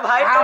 भाई हाँ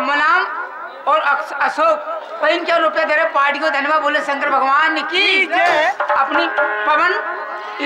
और अक्स- अशोक पैन क्या रुपया दे रहे पार्टी को धन्यवाद बोले शंकर भगवान की अपनी पवन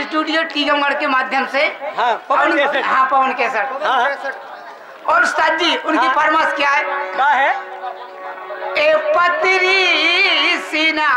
स्टूडियो टीकमगढ़ के माध्यम से। हाँ, पवन और- हाँ पवन कैसेट। हाँ और उस्ताद जी उनकी हाँ। फरमाइश क्या है? क्या है? ए पतरी सीना।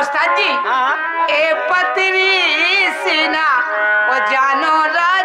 उस्ताद जी हाँ। ए पतरी सीना। ओ जानो राजा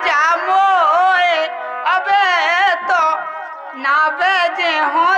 ना बजे होती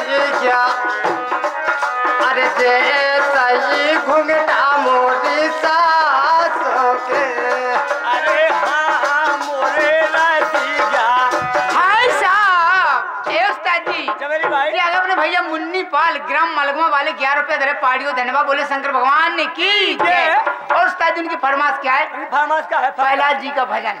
भाई। आगे अपने भैया मुन्नी पाल ग्राम मलगवा वाले ग्यारह रुपए दे रहे पार्टी धन्यवाद बोले शंकर भगवान ने की। और उस्ताद उनकी फरमाइश क्या है? फरमास का है? प्रहलाद जी का भजन।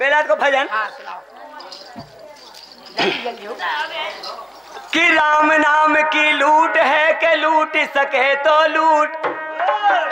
पहला को भजन? हाँ सुनाओ। हो कि राम नाम की लूट है के लूट सके तो लूट।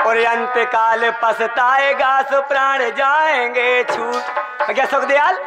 और अंत काल पछताएगा सो प्राण जाएँगे छूट। क्या सुखदयाल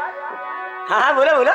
हाँ हाँ बोलो बोलो।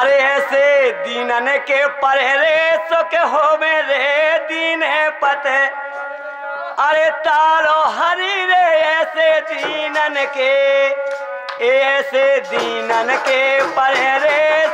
अरे ऐसे दीनन के परे सो के हो मेरे दीन पते अरे तारो हरी रे, ऐसे दीनन के ऐसे दीनन के परे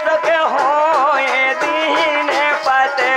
सके हो ये दीन पते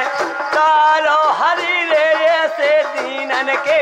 तारो हरी रे, ऐसे दीनन के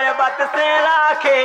पर्वत से राखे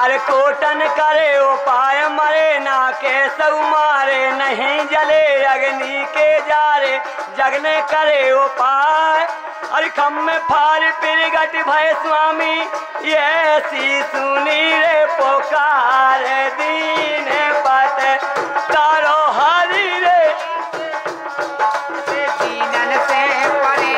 अरे कोटन करे उपाय मरे ना के सब मारे, नहीं जले अग्नि के जारे। जगने करे उपाय अरे खम में फार पिरगट भय स्वामी। ये ऐसी सुनी रे पुकार दीन पत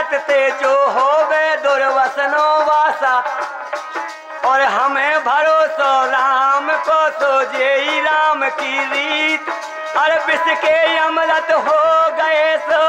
राज करत ते जो होवे दुर्वसनो वासा, और हमें भरोसो राम को सो जेई राम की रीत। और के अमृत हो गए सो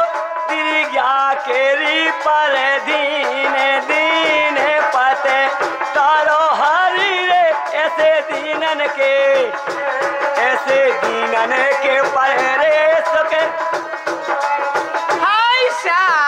तिरिया केरी पर दीन दीन पते। तारो हरि रे, ऐसे दीनन के, ऐसे दीनन के पहरे सके। हाय साहब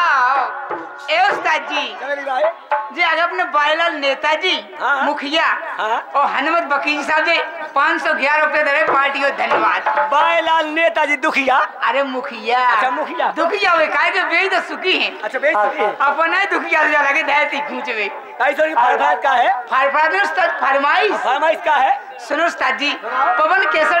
उस्ताद जी जे आगे अपने बायलाल नेताजी हाँ। मुखिया हाँ। और हनुमत बकीर साहब जी पाँच सौ ग्यारह रुपये दे रहे पार्टी को धन्यवाद। बायलाल नेताजी दुखिया? अरे मुखिया। अच्छा, मुखिया। दुखिया वे काहे के बेच तो सुखी है। अच्छा है। अपन है दुखिया से लगे दहती खूंच वे ढाई सौ की है? फरफरा में उस्ताद फरमाइश। फरमाइश का है? सुनो उस्ताद जी पवन केसर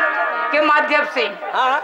के माध्यम से हाँ।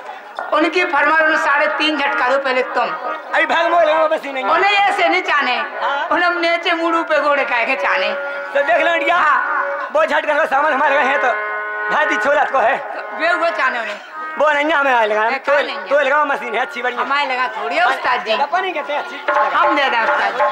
उनकी फरमाइश उन्हें साढ़े तीन झटका दो पहले तुम अभी भाग मोल बसी नहीं। उन्हें ऐसे नहीं चाहने। हाँ। उन्हें नीचे मुड़ू पे गोड़े काहे के चाहने। तो देख लो इंडिया वो झटकन का सामान हमारे लगे है तो ढाई छोला को है। वे वो चाहने उन्हें। वो नहीं हमें आए लगा तो तो लगा मशीन है अच्छी बढ़िया। हमारे लगा थोड़ी है उस्ताद। जी पानी कहते हैं अच्छी। हम दे दें उस्ताद जी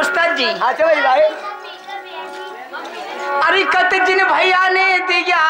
उस्ताद। जी हाँ चलो भाई। अरे कत दिन भैया ने दिया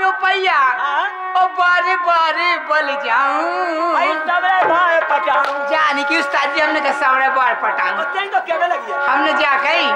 रुपया। हाँ? ओ बारे बारे बल जाऊँ। भाई सबरे भाई पटाऊं जाने की उस्ताद जी हमने कहा सावरे बार पटाऊं। और तेरी तो क्या लगी है। हमने जा कही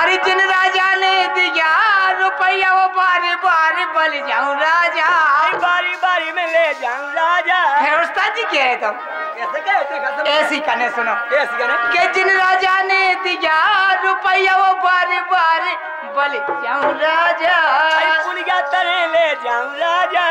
अरे जिन राजा ने दिया रुपया वो बारे बारे बल जाऊँ राजा। आई बारी बारी में ले जाऊँ राजा। फिर उस्ताद जी कह रहे तुम कैसे कहते कसम ऐसी कहने सुनो। कैसे कहने? के जिन राजा ने दिया रुपया वो बल जाऊँ राजा। पुलिया तरे ले जाऊँ राजा।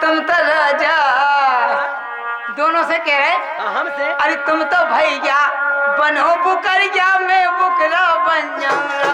तुम तो राजा। दोनों से कह रहे हाँ, हमसे। अरे तुम तो भैया बनो बुकरिया मैं बुकरा बन जाऊँगा?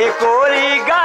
ए कोरी गगेली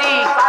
Catholic.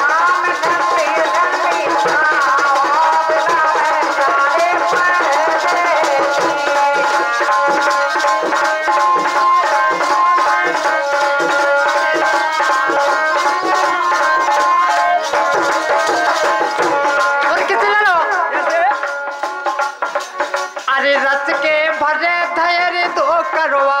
करवा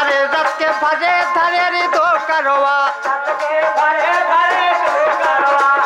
अरे रस के भरे धैर्य दो करवा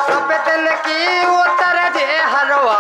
सब दिन की उतर जे हरवा।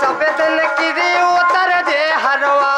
सब दिन की उतर जे हरवा।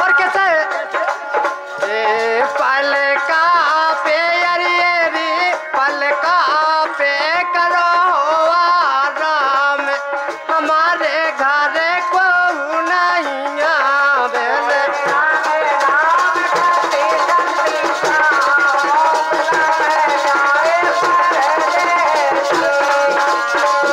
और कैसे? ए का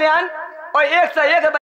कल्याण और एक से एक